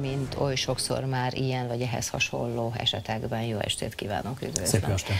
mint oly sokszor már ilyen vagy ehhez hasonló esetekben. Jó estét kívánok, üdvözlöm. Szép estét.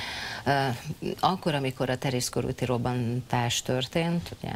Akkor, amikor a terészkörúti robbantás történt, ugye,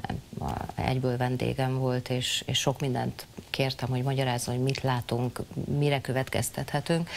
egyből vendégem volt, és, és sok mindent kértem, hogy magyarázzon, hogy mit látunk, mire következtethetünk.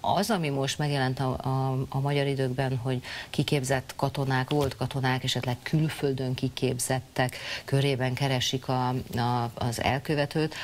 Az, ami most megjelent a, a, a magyar időkben, hogy kiképzett katonák, volt katonák, esetleg külföldön kiképzettek körében keresik a, a, az elkövetőt,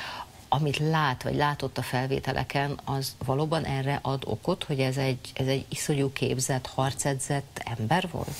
amit lát, vagy látott a felvételeken, az valóban erre ad okot, hogy ez egy, ez egy iszonyú képzett, harcedzett ember volt?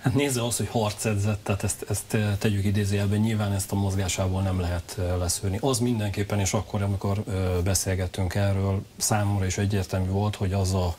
Hát nézze azt, hogy harcedzett, tehát ezt, ezt eh, tegyük idézőjelben, nyilván ezt a mozgásából nem lehet eh, leszűrni. Az mindenképpen, és akkor, amikor eh, beszélgettünk erről, számomra is egyértelmű volt, hogy az a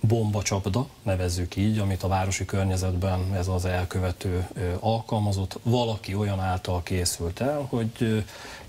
bombacsapda, nevezzük így, amit a városi környezetben ez az elkövető alkalmazott, valaki olyan által készült el, hogy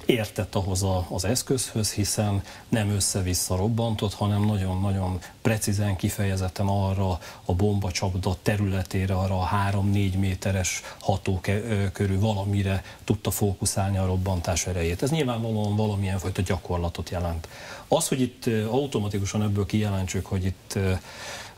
értett ahhoz az eszközhöz, hiszen nem össze-vissza robbantott, hanem nagyon-nagyon precízen, kifejezetten arra a bombacsapda területére, arra a 3-4 méteres hatókörű valamire tudta fókuszálni a robbantás erejét. Ez nyilvánvalóan valamilyen fajta gyakorlatot jelent. Az, hogy itt automatikusan ebből kijelentsük, hogy itt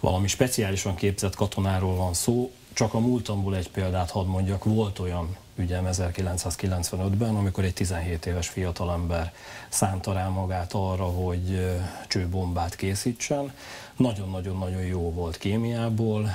valami speciálisan képzett katonáról van szó, csak a múltamból egy példát hadd mondjak, volt olyan ügyem 1995-ben, amikor egy 17 éves fiatalember szánta rá magát arra, hogy csőbombát készítsen. Nagyon-nagyon-nagyon jó volt kémiából,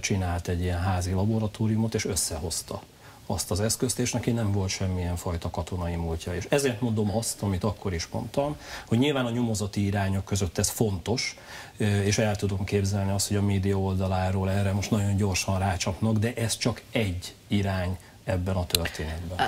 csinált egy ilyen házi laboratóriumot, és összehozta azt az eszközt, és neki nem volt semmilyen fajta katonai múltja. És ezért mondom azt, amit akkor is mondtam, hogy nyilván a nyomozati irányok között ez fontos, és el tudom képzelni azt, hogy a média oldaláról erre most nagyon gyorsan rácsapnak, de ez csak egy irány ebben a történetben.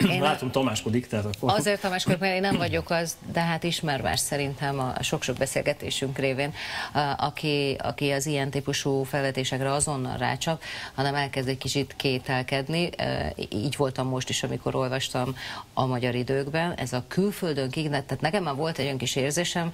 Uh, én Látom, Tamáskodik, tehát akkor... Azért Tamáskodik, mert én nem vagyok az, de hát ismervás szerintem a sok-sok beszélgetésünk révén, uh, aki, aki az ilyen típusú felvetésekre azonnal rácsap, hanem elkezd egy kicsit kételkedni. Uh, így voltam most is, amikor olvastam a magyar időkben. Ez a külföldön kignet, tehát nekem már volt egy olyan kis érzésem,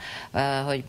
hogy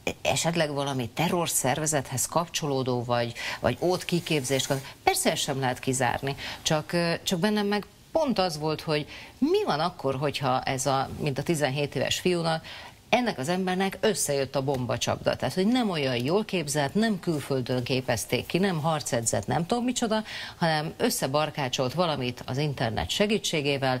esetleg valami terrorszervezethez kapcsolódó, vagy, vagy ott kiképzést, persze sem lehet kizárni, csak, csak bennem meg pont az volt, hogy mi van akkor, hogyha ez a, mint a 17 éves fiúnak, ennek az embernek összejött a bombacsapda. Tehát, hogy nem olyan jól képzett, nem külföldön képezték ki, nem harcedzett, nem tudom micsoda, hanem összebarkácsolt valamit az internet segítségével,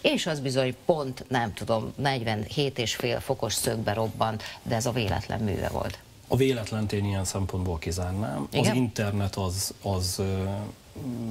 és az bizony pont, nem tudom, 47 és fél fokos szögbe robbant, de ez a véletlen műve volt. A véletlen én ilyen szempontból kizárnám. Igen? Az internet az, az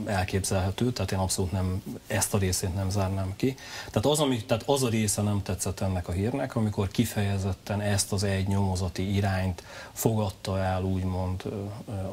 elképzelhető, tehát én abszolút nem ezt a részét nem zárnám ki. Tehát az, ami, tehát az a része nem tetszett ennek a hírnek, amikor kifejezetten ezt az egy nyomozati irányt fogadta el úgymond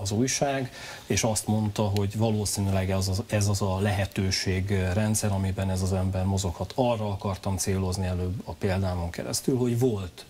az újság, és azt mondta, hogy valószínűleg ez az, ez az a lehetőségrendszer, amiben ez az ember mozoghat. Arra akartam célozni előbb a példámon keresztül, hogy volt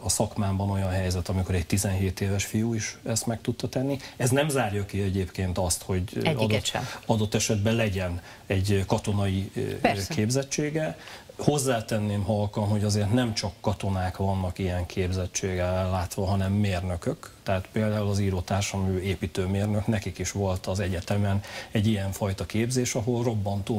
a szakmámban olyan helyzet, amikor egy 17 éves fiú is ezt meg tudta tenni. Ez nem zárja ki egyébként azt, hogy adott, adott esetben legyen egy katonai Persze. képzettsége, Hozzátenném halkan, hogy azért nem csak katonák vannak ilyen képzettséggel látva, hanem mérnökök. Tehát például az írótársam, ő építőmérnök, nekik is volt az egyetemen egy ilyen fajta képzés, ahol robbantó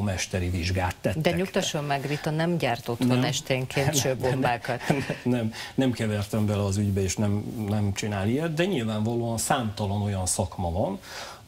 mesteri vizsgát tettek. De nyugtasson meg, Rita nem gyárt otthon nem, esténként csőbombákat. Nem, nem, nem, nem kevertem bele az ügybe, és nem, nem csinál ilyet, de nyilvánvalóan számtalan olyan szakma van,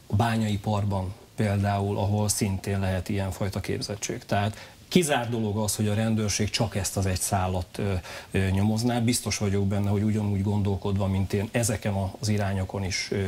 a bányaiparban például, ahol szintén lehet ilyenfajta képzettség. Tehát Kizár dolog az, hogy a rendőrség csak ezt az egy szállat ö, ö, nyomozná. Biztos vagyok benne, hogy ugyanúgy gondolkodva, mint én, ezeken az irányokon is ö,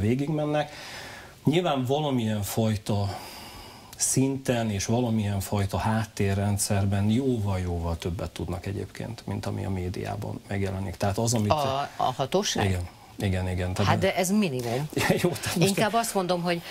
végigmennek. Nyilván valamilyen fajta szinten és valamilyen fajta háttérrendszerben jóval-jóval többet tudnak egyébként, mint ami a médiában megjelenik. Tehát az, amit... A, a hatóság? Igen. Igen, igen. Tehát hát de ez minimum. Jó, Inkább azt mondom, hogy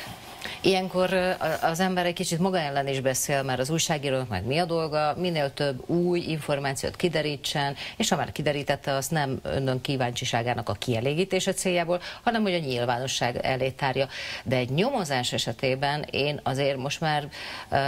Ilyenkor az ember egy kicsit maga ellen is beszél, mert az újságírónak meg mi a dolga, minél több új információt kiderítsen, és ha már kiderítette, azt nem önön kíváncsiságának a kielégítése céljából, hanem hogy a nyilvánosság elé tárja. De egy nyomozás esetében én azért most már uh,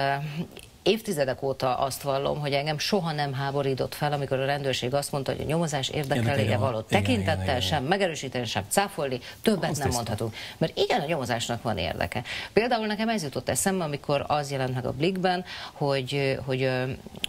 évtizedek óta azt vallom, hogy engem soha nem háborított fel, amikor a rendőrség azt mondta, hogy a nyomozás érdekeléje való tekintettel igen, sem, igen. megerősíteni, sem cáfolni, többet azt nem mondhatunk. Mert igen, a nyomozásnak van érdeke. Például nekem ez jutott eszembe, amikor az jelent meg a Blikben, hogy, hogy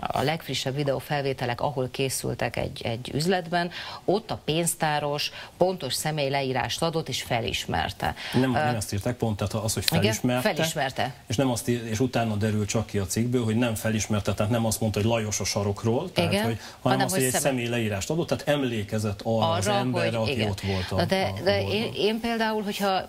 a legfrissebb videófelvételek, ahol készültek egy, egy üzletben, ott a pénztáros pontos személy leírást adott és felismerte. Nem, uh, nem azt írták pont, tehát az, hogy felismerte. Igen, felismerte. És, nem azt, és utána derül csak ki a cikkből, hogy nem felismerte, tehát nem azt mondta, hogy Lajos a sarokról, tehát, igen, hogy, hanem, hanem azt, hogy egy személy leírást adott, tehát emlékezett arra, arra az emberre, hogy, aki igen. ott volt. A, Na de, a, de én, én például, hogyha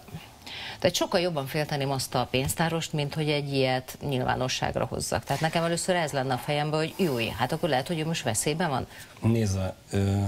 tehát sokkal jobban félteném azt a pénztárost, mint hogy egy ilyet nyilvánosságra hozzak. Tehát nekem először ez lenne a fejemben, hogy jó, hát akkor lehet, hogy ő most veszélyben van? Nézze, ö,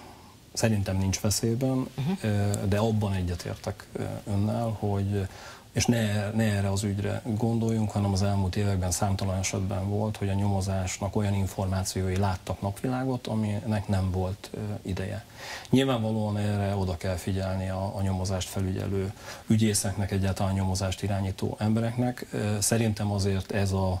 szerintem nincs veszélyben, uh-huh. de abban egyetértek önnel, hogy és ne, ne erre az ügyre gondoljunk, hanem az elmúlt években számtalan esetben volt, hogy a nyomozásnak olyan információi láttak napvilágot, aminek nem volt ideje. Nyilvánvalóan erre oda kell figyelni a, a nyomozást felügyelő ügyészeknek, egyáltalán a nyomozást irányító embereknek. Szerintem azért ez a,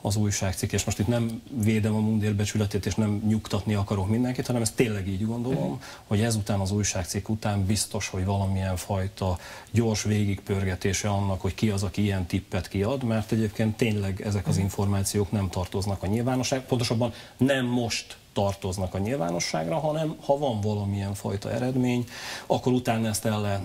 az újságcikk, és most itt nem védem a mundér becsületét, és nem nyugtatni akarok mindenkit, hanem ezt tényleg így gondolom, hogy ezután az újságcikk után biztos, hogy valamilyen fajta gyors végigpörgetése annak, hogy ki az, aki ilyen tippet kiad, mert egyébként tényleg ezek az információk nem tartoznak a nyilvánosság, pontosabban nem most tartoznak a nyilvánosságra, hanem ha van valamilyen fajta eredmény, akkor utána ezt el lehet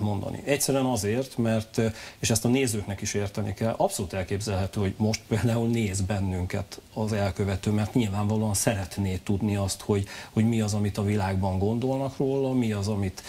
mondani. Egyszerűen azért, mert, és ezt a nézőknek is érteni kell, abszolút elképzelhető, hogy most például néz bennünket az elkövető, mert nyilvánvalóan szeretné tudni azt, hogy, hogy mi az, amit a világban gondolnak róla, mi az, amit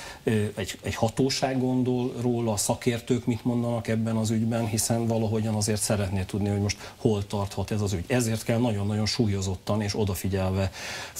egy, egy hatóság gondol róla, a szakértők mit mondanak ebben az ügyben, hiszen valahogyan azért szeretné tudni, hogy most hol tarthat ez az ügy. Ezért kell nagyon-nagyon súlyozottan és odafigyelve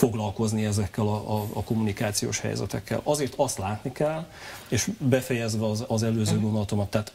foglalkozni ezekkel a, a, a kommunikációs helyzetekkel. Azért azt látni kell, és befejezve az, az előző gondolatomat, tehát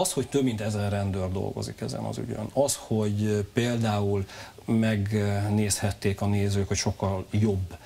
az, hogy több mint ezer rendőr dolgozik ezen az ügyön, az, hogy például megnézhették a nézők, hogy sokkal jobb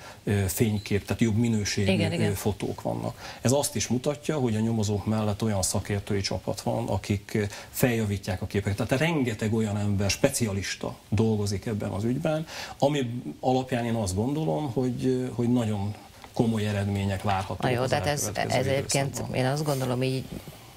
fénykép, tehát jobb minőségű igen, igen. fotók vannak. Ez azt is mutatja, hogy a nyomozók mellett olyan szakértői csapat van, akik feljavítják a képeket. Tehát rengeteg olyan ember, specialista dolgozik ebben az ügyben, ami alapján én azt gondolom, hogy, hogy nagyon komoly eredmények várhatók. Na jó, tehát ez, ez egyébként én azt gondolom így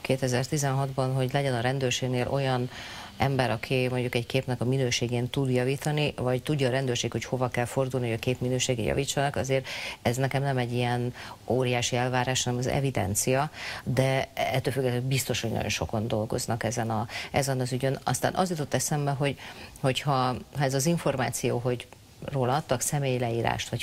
2016-ban, hogy legyen a rendőrségnél olyan ember, aki mondjuk egy képnek a minőségén tud javítani, vagy tudja a rendőrség, hogy hova kell fordulni, hogy a kép minőségén javítsanak, azért ez nekem nem egy ilyen óriási elvárás, hanem az evidencia, de ettől függetlenül biztos, hogy nagyon sokan dolgoznak ezen, a, ezen az ügyön. Aztán az jutott eszembe, hogy hogyha ha ez az információ, hogy róla adtak személyleírást, vagy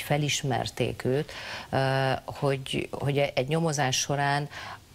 felismerték őt, hogy, hogy egy nyomozás során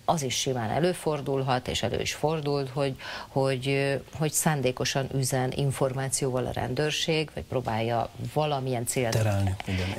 az is simán előfordulhat, és elő is fordult, hogy, hogy, hogy szándékosan üzen információval a rendőrség, vagy próbálja valamilyen célt terelni,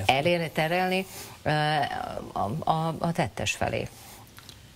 elérni, terelni a, a, a tettes felé.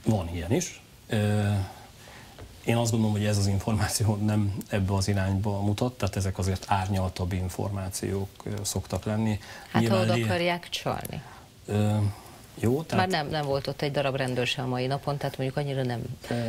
Van ilyen is. Én azt gondolom, hogy ez az információ nem ebbe az irányba mutat, tehát ezek azért árnyaltabb információk szoktak lenni. Hát Nyilván oda akarják csalni. Jó, tehát... Már nem, nem volt ott egy darab rendőr sem a mai napon, tehát mondjuk annyira nem...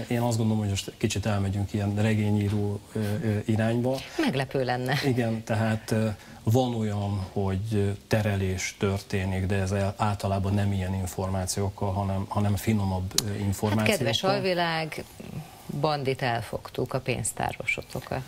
Én azt gondolom, hogy most kicsit elmegyünk ilyen regényíró irányba. Meglepő lenne. Igen, tehát van olyan, hogy terelés történik, de ez általában nem ilyen információkkal, hanem, hanem finomabb információkkal. Hát kedves alvilág, bandit elfogtuk a pénztárosotokat.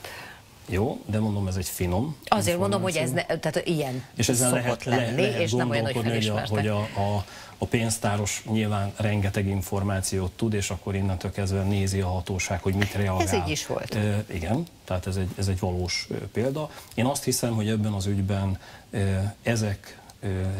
Jó, de mondom, ez egy finom. Azért mondom, hogy ez ne, tehát ilyen és ezzel lehet, lenni, lehet és nem olyan, hogy felismertek. Hogy a, a, a pénztáros nyilván rengeteg információt tud, és akkor innentől kezdve nézi a hatóság, hogy mit reagál. Ez így is volt. E, igen, tehát ez egy, ez egy valós példa. Én azt hiszem, hogy ebben az ügyben e, ezek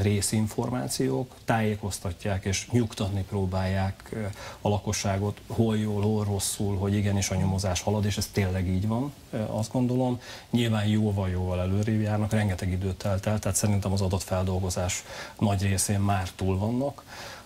részinformációk tájékoztatják és nyugtatni próbálják a lakosságot, hol jól, hol rosszul, hogy igenis a nyomozás halad, és ez tényleg így van, azt gondolom. Nyilván jóval-jóval előrébb járnak, rengeteg időt telt el, tehát szerintem az adatfeldolgozás nagy részén már túl vannak.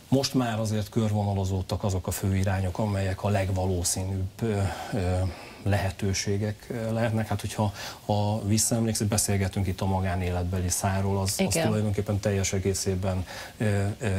Most már azért körvonalazódtak azok a fő irányok, amelyek a legvalószínűbb lehetőségek lehetnek. Hát, hogyha ha visszaemlékszik, beszélgetünk itt a magánéletbeli száról, az, az tulajdonképpen teljes egészében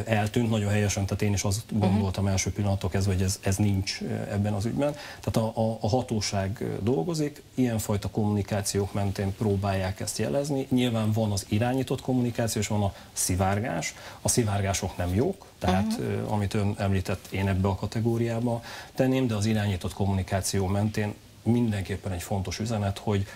eltűnt, nagyon helyesen, tehát én is azt gondoltam uh-huh. első pillanatok ez, hogy ez, ez nincs ebben az ügyben. Tehát a, a, a hatóság dolgozik, ilyenfajta kommunikációk mentén próbálják ezt jelezni. Nyilván van az irányított kommunikáció, és van a szivárgás. A szivárgások nem jók, tehát uh-huh. amit ön említett, én ebbe a kategóriába tenném, de az irányított kommunikáció mentén mindenképpen egy fontos üzenet, hogy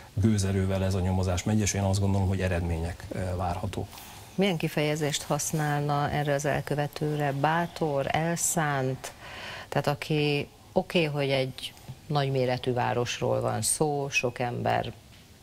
gőzerővel ez a nyomozás megy, és én azt gondolom, hogy eredmények várhatók. Milyen kifejezést használna erre az elkövetőre? Bátor, elszánt? Tehát aki oké, okay, hogy egy nagyméretű városról van szó, sok ember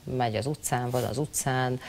megy az utcán, van az utcán,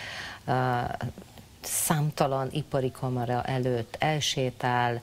számtalan ipari kamera előtt elsétál,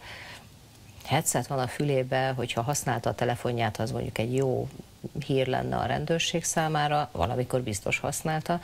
headset van a fülébe, hogyha használta a telefonját, az mondjuk egy jó hír lenne a rendőrség számára, valamikor biztos használta,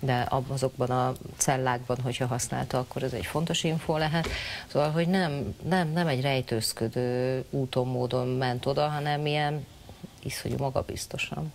de azokban a cellákban, hogyha használta, akkor ez egy fontos info lehet. Szóval, hogy nem, nem, nem egy rejtőzködő úton, módon ment oda, hanem ilyen iszonyú magabiztosan.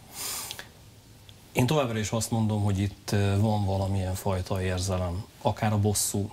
Én továbbra is azt mondom, hogy itt van valamilyen fajta érzelem, akár a bosszú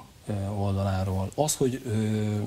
oldaláról. Az, hogy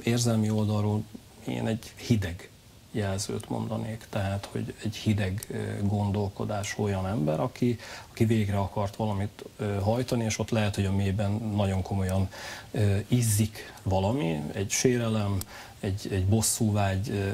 érzelmi oldalról én egy hideg jelzőt mondanék, tehát hogy egy hideg gondolkodás olyan ember, aki, aki végre akart valamit hajtani, és ott lehet, hogy a mélyben nagyon komolyan izzik valami, egy sérelem, egy, egy bosszúvágy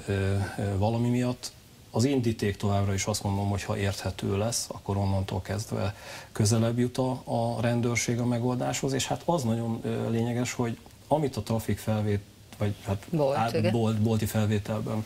valami miatt, az indíték továbbra is azt mondom, hogy ha érthető lesz, akkor onnantól kezdve közelebb jut a, a rendőrség a megoldáshoz, és hát az nagyon lényeges, hogy amit a trafik felvét, vagy hát Bolt, át, bolt, bolti felvételben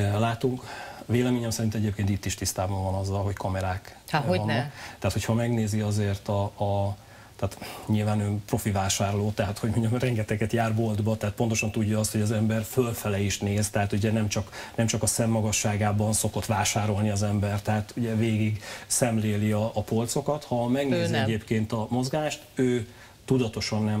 látunk, véleményem szerint egyébként itt is tisztában van azzal, hogy kamerák Há, vannak. Hogy ne? Tehát, hogyha megnézi azért a, a tehát nyilván ő profi vásárló, tehát hogy mondjam, rengeteget jár boltba, tehát pontosan tudja azt, hogy az ember fölfele is néz, tehát ugye nem csak, nem csak a szemmagasságában szokott vásárolni az ember, tehát ugye végig szemléli a, a polcokat. Ha megnézi egyébként a mozgást, ő tudatosan nem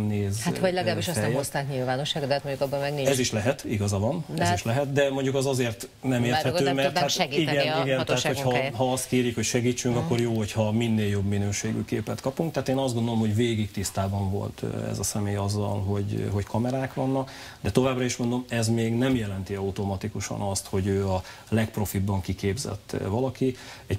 néz Hát vagy legalábbis fejet. azt nem hozták nyilvánosságra, de hát mondjuk abban meg nincs. Ez is lehet, igaza van, de ez hát, is lehet, de mondjuk az azért nem érthető, nem mert hát igen, igen tehát hogyha, ha azt kérik, hogy segítsünk, uh-huh. akkor jó, hogyha minél jobb minőségű képet kapunk. Tehát én azt gondolom, hogy végig tisztában volt ez a személy azzal, hogy, hogy kamerák vannak, de továbbra is mondom, ez még nem jelenti automatikusan azt, hogy ő a legprofibban kiképzett valaki. Egy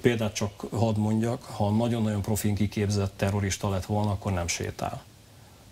példát csak hadd mondjak, ha nagyon-nagyon profin kiképzett terrorista lett volna, akkor nem sétál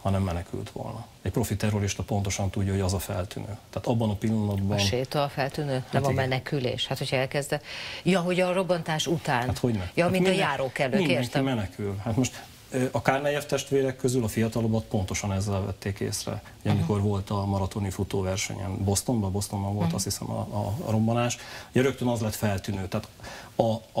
hanem menekült volna. Egy profi terrorista pontosan tudja, hogy az a feltűnő. Tehát abban a pillanatban... A séta a feltűnő, hát nem igen. a menekülés. Hát, hogyha elkezde... Ja, hogy a robbantás után. Hát hogy ne? Ja, hát mint minden, a járókelők, értem. menekül. Hát most a Kárnájev testvérek közül a fiatalobbat pontosan ezzel vették észre. Ugye, uh-huh. amikor volt a maratoni futóversenyen Bostonban, Bostonban volt uh-huh. azt hiszem a, a, a robbanás, ugye rögtön az lett feltűnő. Tehát a,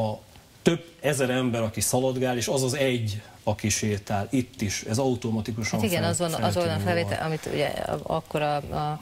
a több ezer ember, aki szaladgál, és az az egy, aki sétál, itt is, ez automatikusan hát igen, fel, az van, az van a felvétel, amit ugye akkor a, a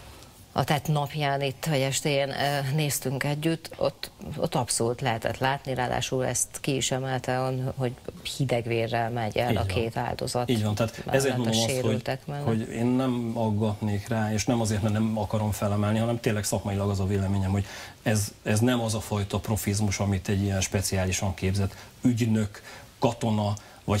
a tett napján itt, vagy estén néztünk együtt, ott, ott abszolút lehetett látni, ráadásul ezt ki is emelte, hogy hidegvérrel megy el Így a van. két áldozat. Így van, tehát ezért mondom azt, hogy, hogy én nem aggatnék rá, és nem azért, mert nem akarom felemelni, hanem tényleg szakmailag az a véleményem, hogy ez, ez nem az a fajta profizmus, amit egy ilyen speciálisan képzett ügynök, katona, vagy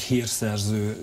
hírszerző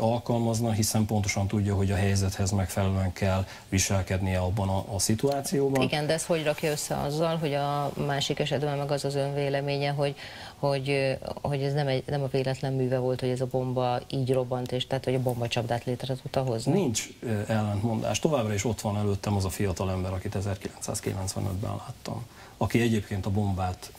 alkalmazna, hiszen pontosan tudja, hogy a helyzethez megfelelően kell viselkednie abban a, a szituációban. Igen, de ez hogy rakja össze azzal, hogy a másik esetben meg az az ön véleménye, hogy, hogy, hogy ez nem, egy, nem a véletlen műve volt, hogy ez a bomba így robbant, és tehát, hogy a bomba csapdát létre tudta hozni? Nincs ellentmondás. Továbbra is ott van előttem az a fiatal ember, akit 1995-ben láttam, aki egyébként a bombát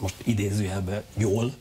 most idézőjelben jól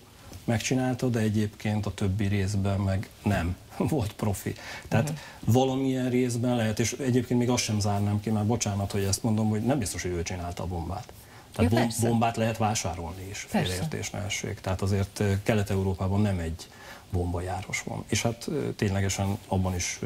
megcsinálta, de egyébként a többi részben meg nem volt profi. Tehát uh-huh. valamilyen részben lehet, és egyébként még azt sem zárnám ki, mert bocsánat, hogy ezt mondom, hogy nem biztos, hogy ő csinálta a bombát. Tehát ja, bom- bombát lehet vásárolni is, félreértés ne essék. Tehát azért Kelet-Európában nem egy bombajáros van. És hát ténylegesen abban is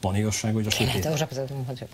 van igazság, hogy a sötét...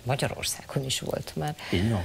Magyarországon is volt már. Így van.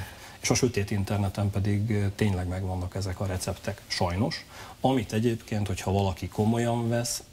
És a sötét interneten pedig tényleg megvannak ezek a receptek, sajnos, amit egyébként, hogyha valaki komolyan vesz,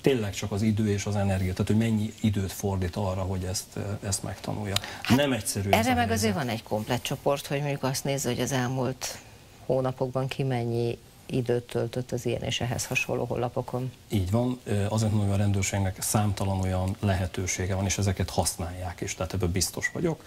tényleg csak az idő és az energia, tehát hogy mennyi időt fordít arra, hogy ezt, ezt megtanulja. Hát nem egyszerű. Erre meg azért van egy komplet csoport, hogy mondjuk azt nézze, hogy az elmúlt hónapokban ki mennyi időt töltött az ilyen és ehhez hasonló honlapokon. Így van, azért mondom, hogy a rendőrségnek számtalan olyan lehetősége van, és ezeket használják is, tehát ebből biztos vagyok.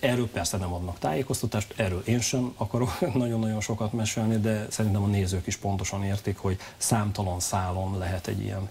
Erről persze nem adnak tájékoztatást, erről én sem akarok nagyon-nagyon sokat mesélni, de szerintem a nézők is pontosan értik, hogy számtalan szálon lehet egy ilyen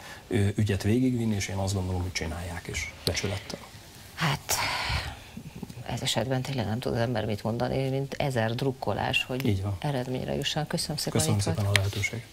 ügyet végigvinni, és én azt gondolom, hogy csinálják is becsülettel. Hát ez esetben tényleg nem tud az ember mit mondani, mint ezer drukkolás, hogy eredményre jusson. Köszönöm szépen, Köszönöm szépen a lehetőséget.